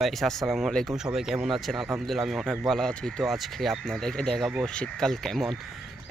আসসালামু আলাইকুম। সবাই কেমন আছেন? আলহামদুলিল্লাহ, আমি অনেক ভালো আছি। তো আজকে আপনাদেরকে দেখাবো শীতকাল কেমন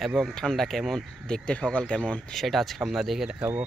এবং ঠান্ডা কেমন, দেখতে সকাল কেমন, সেটা আজকে আপনাদেরকে দেখাবো।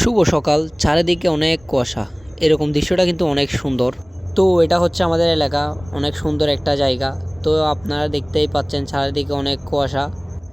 শুভ সকাল, চারিদিকে অনেক কুয়াশা। এরকম দৃশ্যটা কিন্তু অনেক সুন্দর। তো এটা হচ্ছে আমাদের এলাকা, অনেক সুন্দর একটা জায়গা। তো আপনারা দেখতেই পাচ্ছেন চারিদিকে অনেক কুয়াশা।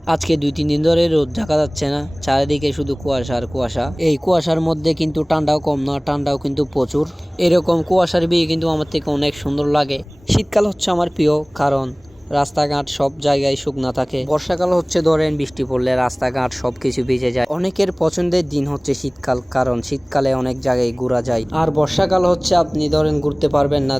আজকে দুই, তিন দিন ধরে রোদ দেখা যাচ্ছে না। চারিদিকে শুধু কুয়াশা আর কুয়াশা। এই কুয়াশার মধ্যে কিন্তু ঠান্ডাও কম না, ঠান্ডাও কিন্তু প্রচুর। এরকম কুয়াশার বিয়ে কিন্তু আমার থেকে অনেক সুন্দর লাগে। শীতকাল হচ্ছে আমার প্রিয় কারণ। রাস্তাঘাট সব জায়গায় শুকনা থাকে। বর্ষাকাল হচ্ছে ধরেন, বৃষ্টি পড়লে রাস্তাঘাট সব কিছু ভিজে যায়। অনেকের পছন্দের দিন হচ্ছে শীতকাল, কারণ শীতকালে অনেক জায়গায় ঘোরা যায়। আর বর্ষাকাল হচ্ছে আপনি ধরেন ঘুরতে পারবেন না,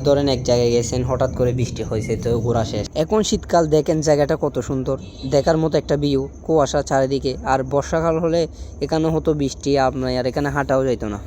ধরেন এক জায়গায় গেছেন, হঠাৎ করে বৃষ্টি হয়েছে, তো ঘোরা শেষ। এখন শীতকাল, দেখেন জায়গাটা কত সুন্দর। দেখার মতো একটা ভিউ কুয়াশা চারিদিকে। আর বর্ষাকাল হলে এখানে হতো বৃষ্টি, আপনার আর এখানে হাঁটাও যাইতো না।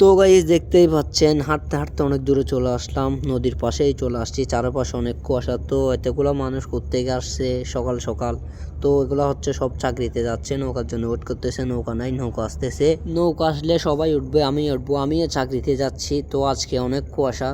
তো গাইজ দেখতেই পাচ্ছেন হাঁটতে হাঁটতে অনেক দূরে চলে আসলাম নদীর পাশেই চলে আসছি চারপাশে অনেক কুয়াশা তো এতগুলো মানুষ কোথেকে আসছে সকাল সকাল? তো এগুলো হচ্ছে সব চাকরিতে যাচ্ছে নৌকার জন্য ওয়েট করতেছে নৌকা নাই নৌকা আসতেছে। নৌকা আসলে সবাই উঠবে আমি উঠবো আমিও চাকরিতে যাচ্ছি তো আজকে অনেক কুয়াশা.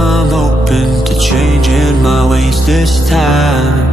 I'm open to changing my ways this time,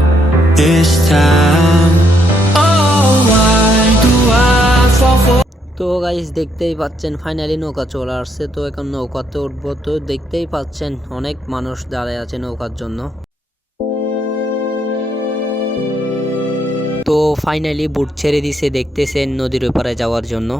this time. Oh, why do I fall for? তো গাইজ দেখতেই পাচ্ছেন ফাইনালি নৌকা চলে আসছে তো এখন নৌকাতে উঠবো তো দেখতেই পাচ্ছেন অনেক মানুষ দাঁড়ায় আছে নৌকার জন্য তো ফাইনালি বুট ছেড়ে দিছে দেখতেছেন নদীর ওপারে যাওয়ার জন্য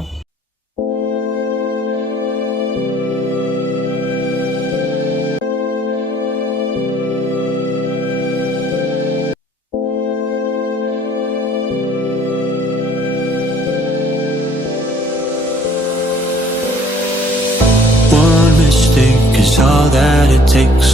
that it takes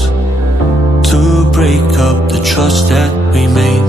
to break up the trust that we made.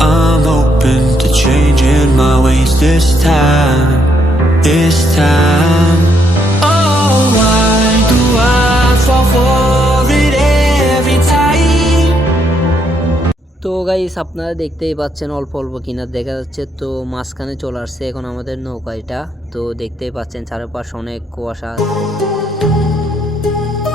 I'm open to changing my ways this time, this time. Oh? তো গাইস আপনারা দেখতেই পাচ্ছেন অল্প অল্প কিনা দেখা যাচ্ছে তো মাঝখানে চলে আসছে এখন আমাদের নৌকাটা তো দেখতেই পাচ্ছেন চারপাশে অনেক কুয়াশা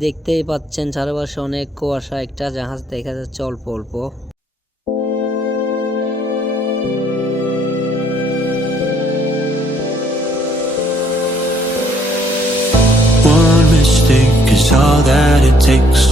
দেখতেই পাচ্ছেন চারপাশে অনেক কুয়াশা একটা জাহাজ দেখা যাচ্ছে অল্প অল্প all that it takes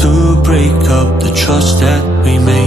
to break up the trust that we made.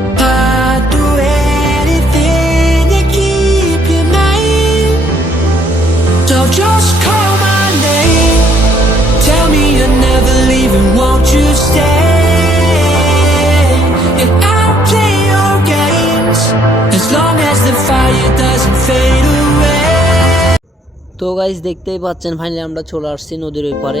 তো গাইস দেখতেই পাচ্ছেন ফাইনালি আমরা চলে আসছি নদীর ওই পারে।